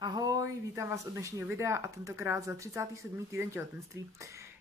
Ahoj, vítám vás od dnešního videa a tentokrát za 37. týden těhotenství.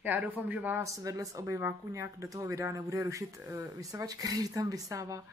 Já doufám, že vás vedle z obejváku nějak do toho videa nebude rušit uh, vysavač, který tam vysává. Uh,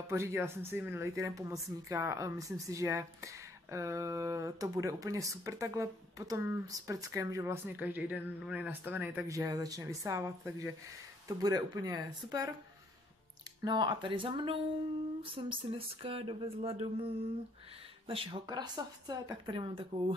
pořídila jsem si minulý týden pomocníka, uh, myslím si, že uh, to bude úplně super takhle potom s prckem, že vlastně každý den on je nastavený, takže začne vysávat, takže to bude úplně super. No a tady za mnou jsem si dneska dovezla domů našeho krasavce, tak tady mám takovou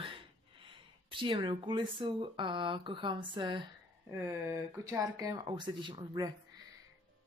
příjemnou kulisu a kochám se e, kočárkem a už se těším, až bude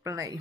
plnej.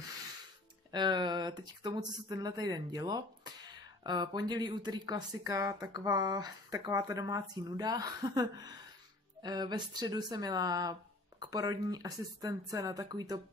E, teď k tomu, co se tenhle týden dělo. E, pondělí, úterý klasika, taková, taková ta domácí nuda. e, ve středu jsem měla k porodní asistence na takovýto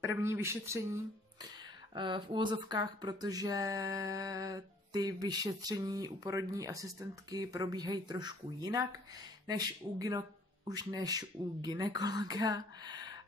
první vyšetření v úvozovkách, protože ty vyšetření u porodní asistentky probíhají trošku jinak než u, gino, už než u ginekologa.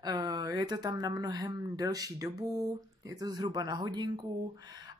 Eh, je to tam na mnohem delší dobu, je to zhruba na hodinku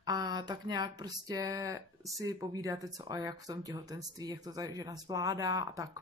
a tak nějak prostě si povídáte co a jak v tom těhotenství, jak to ta žena zvládá a tak.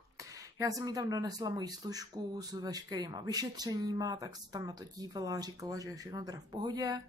Já jsem jí tam donesla moji služku s veškerýma vyšetřeníma, tak se tam na to dívala říkala, že je všechno teda v pohodě.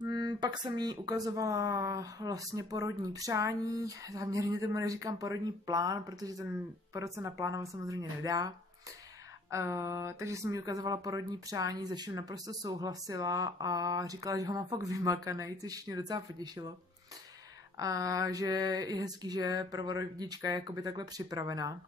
Hmm, pak jsem jí ukazovala vlastně porodní přání. Záměrně tomu neříkám porodní plán, protože ten porod se naplánovat samozřejmě nedá. Uh, takže jsem jí ukazovala porodní přání, ze všem naprosto souhlasila a říkala, že ho mám fakt vymakaný, což mě docela potěšilo. A že je hezký, že prvorodička je jakoby takhle připravená.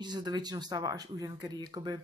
Že se to většinou stává až u žen, který jakoby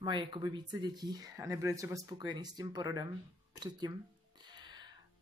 mají jakoby více dětí a nebyli třeba spokojení s tím porodem předtím.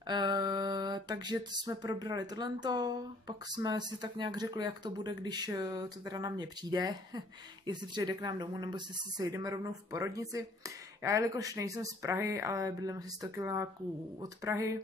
Uh, takže to jsme probrali tohleto, pak jsme si tak nějak řekli, jak to bude, když uh, to teda na mě přijde, jestli přijde k nám domů, nebo se sejdeme rovnou v porodnici. Já, jelikož nejsem z Prahy, ale bydlím asi 100 kiláků od Prahy,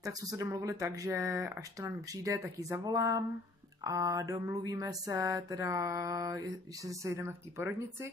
tak jsme se domluvili tak, že až to na mě přijde, tak ji zavolám a domluvíme se teda, že se sejdeme v té porodnici.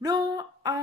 No a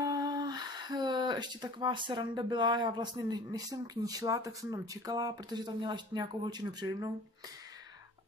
e, ještě taková sranda byla, já vlastně, než jsem k ní šla, tak jsem tam čekala, protože tam měla ještě nějakou holčinu přede mnou.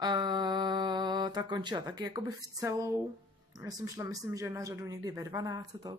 E, ta končila taky jakoby v celou. Já jsem šla, myslím, že na řadu někdy ve 12 to.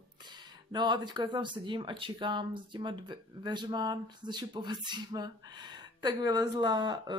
No a teď, jak tam sedím a čekám za těma dveřma zašupovacíma, tak vylezla uh,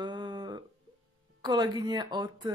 kolegyně od, uh,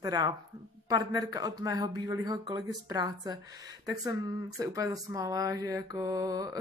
teda partnerka od mého bývalého kolegy z práce, tak jsem se úplně zasmála, že jako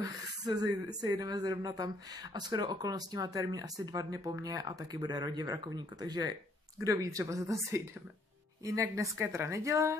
se sejdeme zrovna tam a shodou okolností má termín asi dva dny po mně a taky bude rodě v Rakovníku, takže kdo ví, třeba se tam sejdeme. Jinak dneska je teda neděle,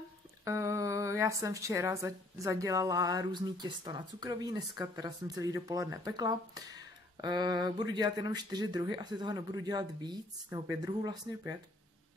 Uh, já jsem včera zadělala různý těsta na cukroví, dneska teda jsem celý dopoledne pekla. Uh, budu dělat jenom čtyři druhy, asi toho nebudu dělat víc, nebo pět druhů vlastně, pět.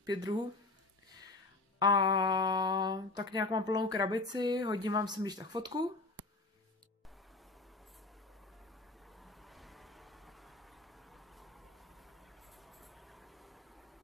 Pět druhů, a tak nějak mám plnou krabici, hodím vám sem když tak fotku.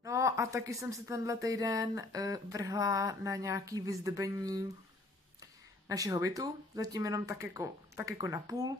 No a taky jsem se tenhle týden uh, vrhla na nějaký vyzdobení našeho bytu, zatím jenom tak jako, tak jako na půl.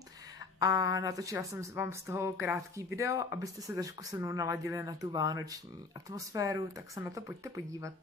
A natočila jsem vám z toho krátký video, abyste se trošku se mnou naladili na tu vánoční atmosféru, tak se na to pojďte podívat.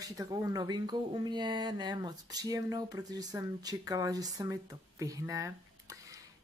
Další takovou novinkou u mě, ne moc příjemnou, protože jsem čekala, že se mi to vyhne,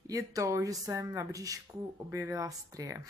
je to, že jsem na bříšku objevila strie.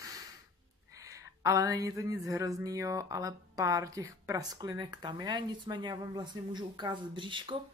Ale není to nic hroznýho, ale pár těch prasklinek tam je, nicméně já vám vlastně můžu ukázat bříško.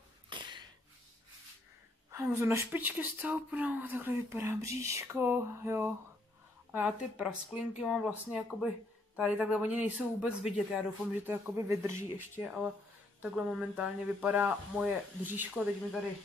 A můžu na špičky stoupnout, takhle vypadá bříško, jo. A já ty prasklinky mám vlastně jakoby tady takhle, oni nejsou vůbec vidět, já doufám, že to jakoby vydrží ještě, ale takhle momentálně vypadá moje bříško, teď mi tady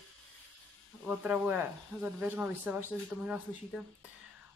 otravuje za dveřma vysavač, takže to možná slyšíte.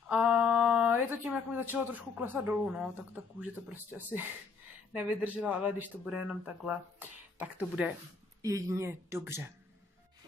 A je to tím, jak mi začalo trošku klesat dolů, no, tak ta kůže to prostě asi nevydržela, ale když to bude jenom takhle, tak to bude jedině dobře.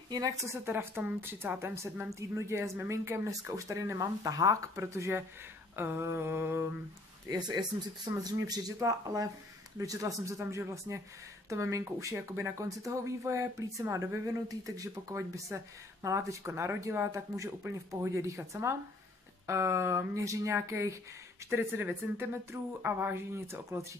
Jinak, co se teda v tom 37. týdnu děje s miminkem, dneska už tady nemám tahák, protože uh, já, já jsem si to samozřejmě přečetla, ale dočetla jsem se tam, že vlastně to miminko už je jakoby na konci toho vývoje, plíce má dovyvinutý, takže pokud by se malá teďko narodila, tak může úplně v pohodě dýchat sama. Uh, měří nějakých 49 cm a váží něco okolo 3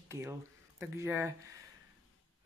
kg. Takže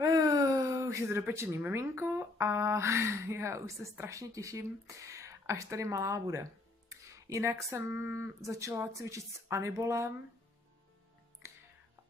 uh, už je to dopečený miminko a já už se strašně těším, až tady malá bude. Jinak jsem začala cvičit s Anibolem,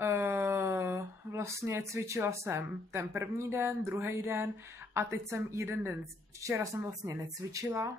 Uh, vlastně cvičila jsem ten první den, druhý den a teď jsem jeden den, včera jsem vlastně necvičila,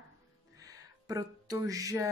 protože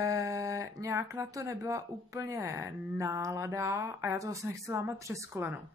nějak na to nebyla úplně nálada a já to vlastně nechci lámat přes koleno.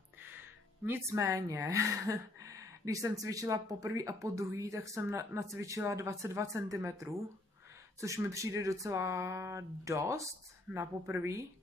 Nicméně, když jsem cvičila poprvé a po druhý, tak jsem na, nacvičila 22 cm, což mi přijde docela dost na poprvé.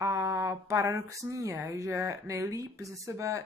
A paradoxní je, že nejlíp ze sebe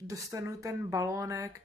dostanu ten balónek,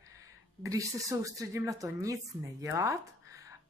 když se soustředím na to nic nedělat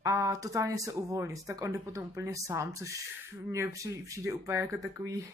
a totálně se uvolnit, tak on jde potom úplně sám, což mně přijde úplně jako takový,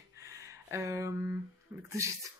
um, jak to říct,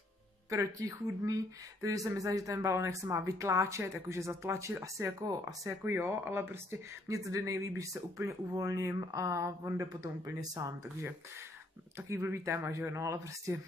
protichůdný, takže jsem myslela, že ten balonek se má vytláčet, jakože zatlačit, asi jako, asi jako jo, ale prostě mě to jde nejlíp, když se úplně uvolním a on jde potom úplně sám, takže takový blbý téma, že no, ale prostě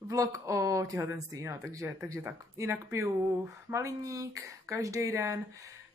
vlog o těhotenství, no, takže, takže tak. Jinak piju maliník každý den,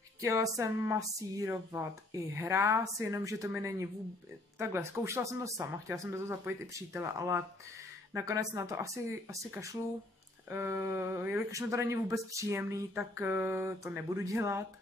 chtěla jsem masírovat i hráz, jenomže to mi není vůbec... Takhle, zkoušela jsem to sama, chtěla jsem do toho zapojit i přítele, ale nakonec na to asi, asi kašlu. Uh, jelikož mi to není vůbec příjemný, tak uh, to nebudu dělat.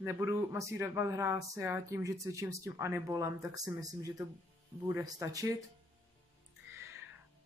Nebudu masírovat hráz, já tím, že cvičím s tím anibolem, tak si myslím, že to bude stačit.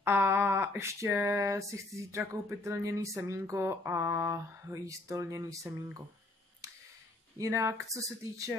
A ještě si chci zítra koupit lněný semínko a jíst lněný semínko. Jinak, co se týče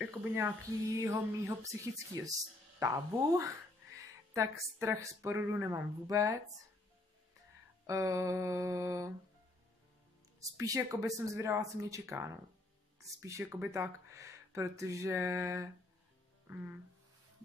jakoby nějakého mýho psychického stavu, tak strach z porodu nemám vůbec. Uh, spíš jakoby jsem zvědavá, co mě čeká, no. Spíš jakoby tak, protože mm,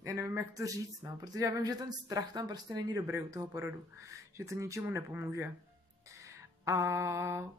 já nevím, jak to říct, no, protože já vím, že ten strach tam prostě není dobrý u toho porodu, že to ničemu nepomůže. A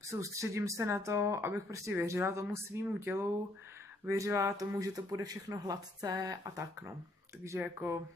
soustředím se na to, abych prostě věřila tomu svýmu tělu, věřila tomu, že to bude všechno hladce a tak, no. Takže jako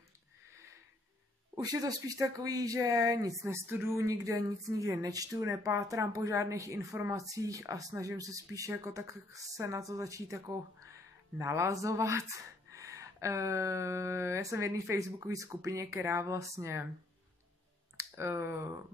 už je to spíš takový, že nic nestuduju nikde, nic nikde nečtu, nepátrám po žádných informacích a snažím se spíš jako tak se na to začít jako nalazovat Uh, já jsem v jedné facebookové skupině, která vlastně uh,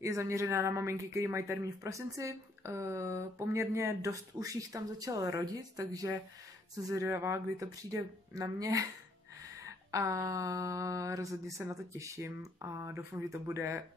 je zaměřená na maminky, které mají termín v prosinci. Uh, poměrně dost už jich tam začal rodit, takže jsem zvědavá, kdy to přijde na mě. A rozhodně se na to těším a doufám, že to bude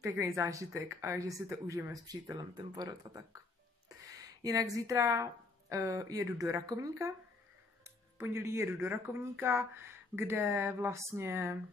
pěkný zážitek a že si to užijeme s přítelem ten porod a tak. Jinak zítra uh, jedu do Rakovníka, pondělí jedu do Rakovníka, kde vlastně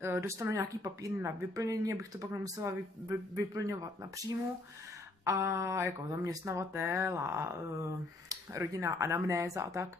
eh, dostanu nějaký papír na vyplnění, abych to pak nemusela vy, vy, vyplňovat na příjmu a jako zaměstnavatel a uh, rodinná anamnéza a tak.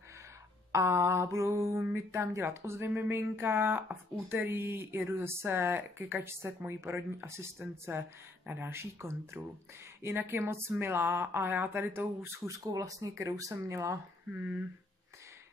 A budou mi tam dělat ozvy miminka a v úterý jedu zase ke kačce k mojí porodní asistence na další kontrolu. Jinak je moc milá a já tady tou schůzkou vlastně, kterou jsem měla hmm,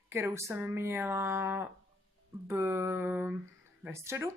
kterou jsem měla b, ve středu,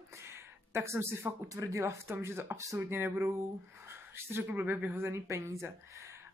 tak jsem si fakt utvrdila v tom, že to absolutně nebudou, že to řekl blbě, vyhozený peníze.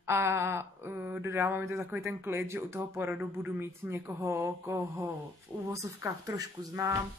A uh, dodává mi to takový ten klid, že u toho porodu budu mít někoho, koho v úvozovkách trošku znám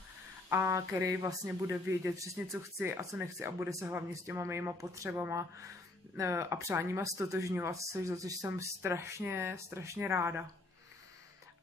a který vlastně bude vědět přesně, co chci a co nechci a bude se hlavně s těma mýma potřebama uh, a přáníma stotožňovat, což za což jsem strašně, strašně ráda.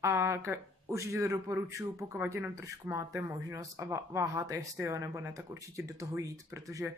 A ka- určitě to doporučuji, pokud jenom trošku máte možnost a váháte, jestli jo nebo ne, tak určitě do toho jít, protože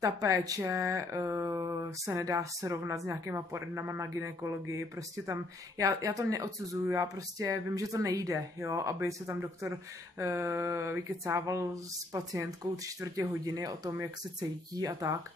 ta péče uh, se nedá srovnat s nějakýma poradnama na ginekologii, prostě tam, já, já to neodsuzuju, já prostě vím, že to nejde, jo, aby se tam doktor uh, vykecával s pacientkou tři čtvrtě hodiny o tom, jak se cítí a tak,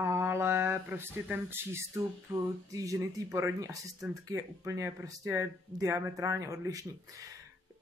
ale prostě ten přístup té ženy, té porodní asistentky je úplně prostě diametrálně odlišný.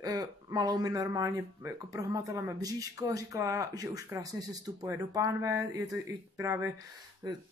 E, malou mi normálně jako prohmatala bříško, říkala, že už krásně se stupuje do pánve, je to i právě,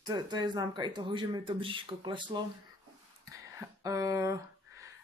to, to je známka i toho, že mi to bříško kleslo,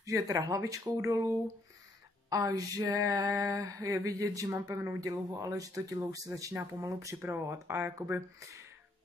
že je teda hlavičkou dolů a že je vidět, že mám pevnou dělohu, ale že to tělo už se začíná pomalu připravovat. A jakoby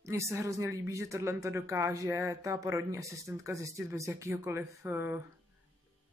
mně se hrozně líbí, že tohle to dokáže ta porodní asistentka zjistit bez jakýhokoliv uh,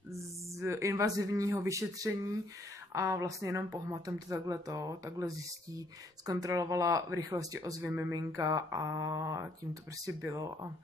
z invazivního vyšetření a vlastně jenom pohmatem to takhle to, takhle zjistí. Zkontrolovala v rychlosti ozvy miminka a tím to prostě bylo. A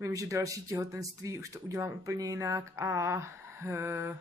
vím, že další těhotenství už to udělám úplně jinak a uh,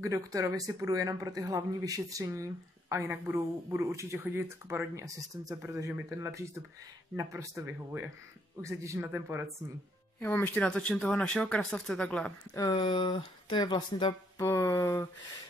k doktorovi si půjdu jenom pro ty hlavní vyšetření a jinak budu, budu určitě chodit k porodní asistence, protože mi tenhle přístup naprosto vyhovuje. Už se těším na ten poradní. Já mám ještě natočen toho našeho krasavce takhle. Uh, to je vlastně ta p-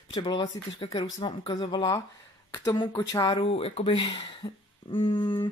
přebalovací tyžka, kterou jsem vám ukazovala. K tomu kočáru, jakoby... Mm,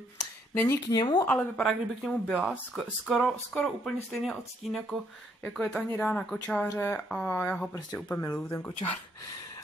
není k němu, ale vypadá, kdyby k němu byla. Skoro, skoro úplně stejný odstín, jako, jako je ta hnědá na kočáře a já ho prostě úplně miluju, ten kočár.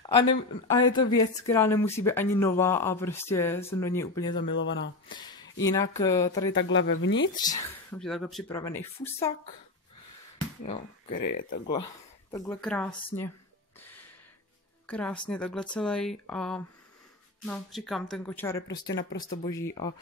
A, ne, a je to věc, která nemusí být ani nová a prostě jsem do něj úplně zamilovaná. Jinak eh, tady takhle vevnitř, už je takhle připravený fusak, jo, který je takhle, takhle krásně, krásně takhle celý a no, říkám, ten kočár je prostě naprosto boží a,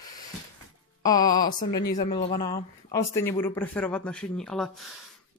a jsem do něj zamilovaná, ale stejně budu preferovat nošení, ale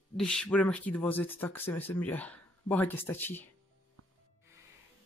když budeme chtít vozit, tak si myslím, že bohatě stačí.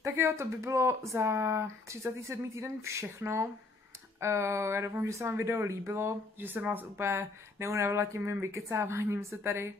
Tak jo, to by bylo za 37. týden všechno. Uh, já doufám, že se vám video líbilo, že jsem vás úplně neunavila tím mým vykecáváním se tady.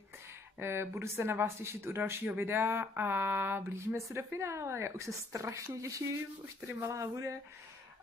Uh, budu se na vás těšit u dalšího videa a blížíme se do finále. Já už se strašně těším, už tady malá bude,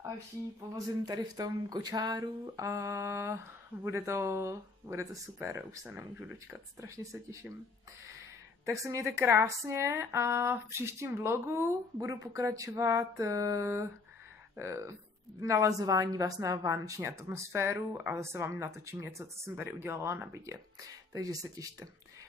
až ji povozím tady v tom kočáru a bude to, bude to super, už se nemůžu dočkat, strašně se těším. Tak se mějte krásně a v příštím vlogu budu pokračovat uh, uh, nalazování vás na vánoční atmosféru a zase vám natočím něco, co jsem tady udělala na bytě. Takže se těšte.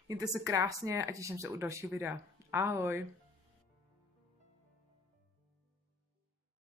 Mějte se krásně a těším se u dalšího videa. Ahoj!